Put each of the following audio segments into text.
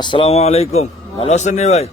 আসসালামু আলাইকুম। ভালো আছেন নি ভাই?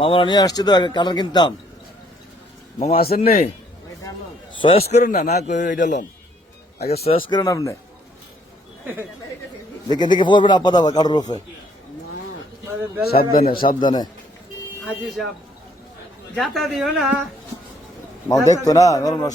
মামারা নিয়ে আসছে তো আগে কালার কিনতাম। মামা আছেন নি? সয়েস করেন না না এটা আগে সয়েস করেন আপনি। দেখে দেখে পড়বেন আপা দাবা কারোর রূপে সাবধানে সাবধানে। মামা দেখতো না নরম না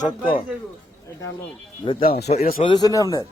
এটা সহজ হয়েছে নি আপনার?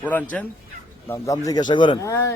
পুরান আনছেন দাম দাম জিজ্ঞাসা করেন। হ্যাঁ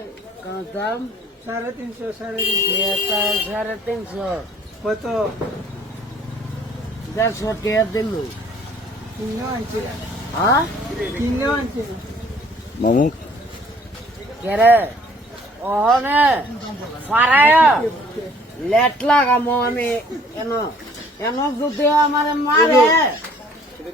দাম? সাড়ে তিনশো সাড়ে তিনশো। সাড়ে তিনশো। কত? দেড়শো টাকা দিল। কিনে আনছি। হ্যাঁ? কিনে আনছি। মামু? কেরে ওহনে ফারায় লেট লাগামো আমি এন এন যদি আমার মারে?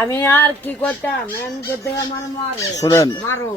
আমি আর কি করতাম? এন যদি আমার মারে শুনেন। মারো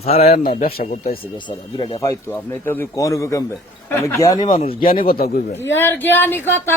ফারায়ার না ব্যবসা করতে আসছে বেচারা। বিরাট ফাইতো আপনি এটা যদি কোন রূপে কমবে? আমি জ্ঞানী মানুষ জ্ঞানী কথা কইবেন কি জ্ঞানী কথা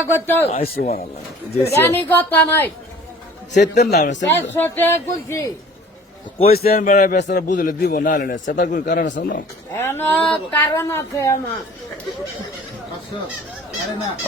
জ্ঞানী নাই। সেতেন না সে- দেড়শো টাকা কইছেন বেড়া বেচারা বুঝলে দিব না হলে সেটা কোন কারণ আছে না? কারণ আছে আমার।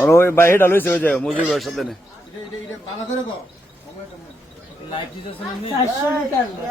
আর ওই বাইরেটা লইছে ওই যে মজুরের সাথে নে। মিটার তাম্মা কারণ টাকা কিনবো।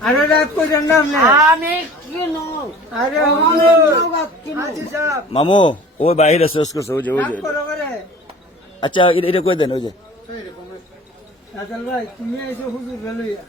আরে রাত করেন না আপনি? আমি কিনো আরে মামু ওই বাইরে শেষ করছে ওই যে করে? আচ্ছা এটা- কই দেন ওই যে? রাজাল ভাই তুমি এসে হুজুর লইয়া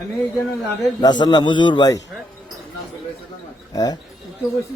আমি এই যেন লাভের রাসেল না মজুর ভাই। হ্যাঁ? তো বসি।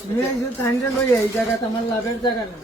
তুমি এসে তাইনটা লইয়া এই জায়গাটা আমার লাভের জায়গা না।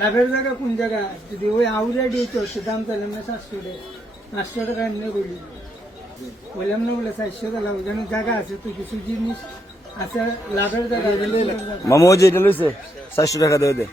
লাভের জায়গা কোন জায়গা? যদি ওই আউরে দিতে হচ্ছে দাম তাহলে আমরা সাতশো টাকা পাঁচশো টাকা এমনি করি। বললাম না বলে চারশো টাকা ওখানে জায়গা আছে তো কিছু জিনিস আছে লাভের জায়গা মামু ওই যে এটা লইছে চারশো টাকা দেবে দে।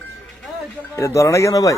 এটা ধরা না কেন ভাই?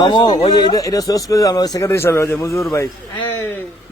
মামু ওই যে এটা এটা করে আমার সেক্রেটারি সাহেব মজুর ভাই।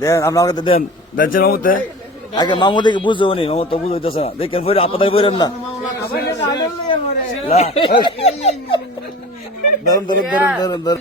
দেন আপনার দেন। দেনছেন মামুতে। আগে মামু দেখে বুঝো নি মামু তো বুঝ হইতেছে না। দেখেন ফিরে আপনাদের বইরেন না। আলো। ধরুন ধরুন ধরুন ধরুন। ধরুন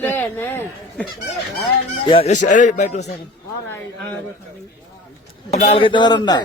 পারেন না।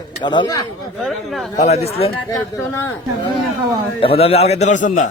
এখন আপনি আলগাইতে পারছেন না।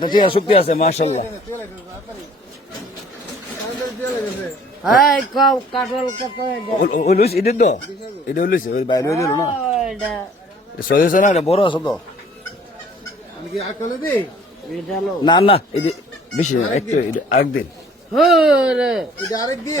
তো শক্তি আছে মার্শাল্লাহ এই, কও, কাটল কত? ওই লুইস এটা তো এটা লুইছে ওই বাইরে লই না? সজেছে না বড় আছে তো এটা না না এটা বেশি একটু এটা একদিন হুরে।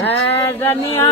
হ্যাঁ, এটা নিয়ে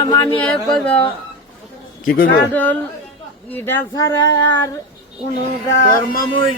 মানিয়ে কইব,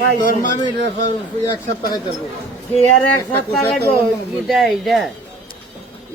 কি করব কাটল, এটা ছাড়া কি আর এক সপ্তাহ লাগবো? এটা, এটা।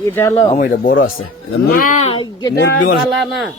এটা লো। আমার এটা বড় আছে।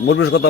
মুরগির কথা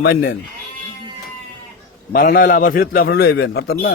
হলে আবার ফিরত আপনি লই আইবেন পারতেন না।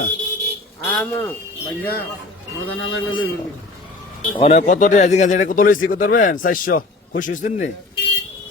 ওখানে কত টাকা এটা কত লইছি কত পারবেন চারশো। খুশি হয়েছেন নি?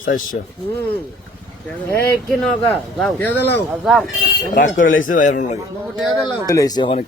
চারশো। রাগ করে লাইছে ভাই আপনার লাগে। লাইছে ওখানে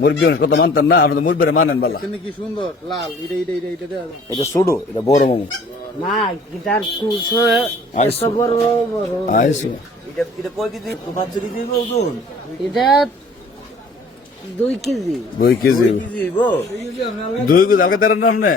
মুরগি কথা মানতেন না আপনি তো মুরগি মানেন বালা। কি সুন্দর? লাল। এটা এটা এটা এটা। এটা ছোট এটা বড় মামু। না গিটার কুশ এত বড় বড়। এটা দুই কেজি। দুই কেজি। দুই কেজি আলগা না। না।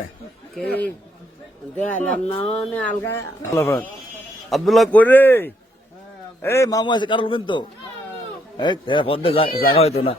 আব্দুল্লাহ করে এই মামু আছে কারণ কিন্তু পদ্মে জায়গা হয়তো না।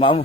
মামু।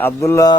আব্দুল্লাহ।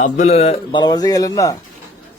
আব্দুল্লাহ বারোবার যে গেলেন না?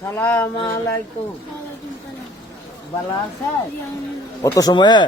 সালাম আলাইকুম। ভালো আছে কত সময়ে?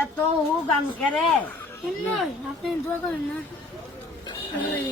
এত হু গান করে।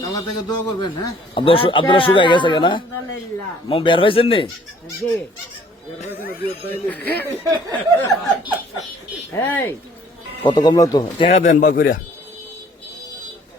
আল্লাহ থেকে দোয়া করবেন হ্যাঁ? আব্দুল শুকাই গেছে কেনা? আলহামদুলিল্লাহ। মামু বের হয়েছেন নি? জি। কত কম লাগতো টাকা দেন বা করিয়া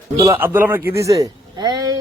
আব্দুল্লাহ আব্দুল্লাহ আপনার কি দিছে? এই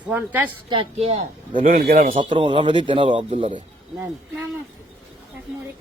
পঞ্চাশ টাকিয়া লইলেন কেন ছাত্র মধ্যে আপনি দিতেন আরও রে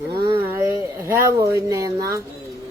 হ্যাঁ, হ্যাঁ ওই নে না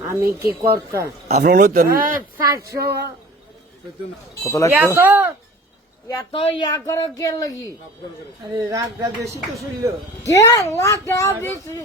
আমি কি করতাম? আপনার লইতেন এই চারশো। কত লাগতো? এত ইয়া করে কে লাগি? আরে রাগটা বেশি তো শুনল। কে? লাখটা বেশি।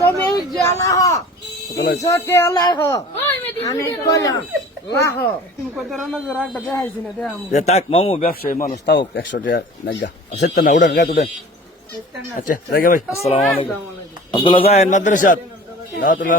তুমি জানা হ তিনশো টেলার হ। আমি কইলাম তাক মামু ব্যবসায়ী মানুষ তাও একশো টাকা নাগা সেটা না উড়ান গায়ে উঠেন আচ্ছা জায়গা ভাই আসসালামু আলাইকুম। আব্দুল্লাহ জাহেন মাদ্রাসাত। দাওয়াতুল্লাহ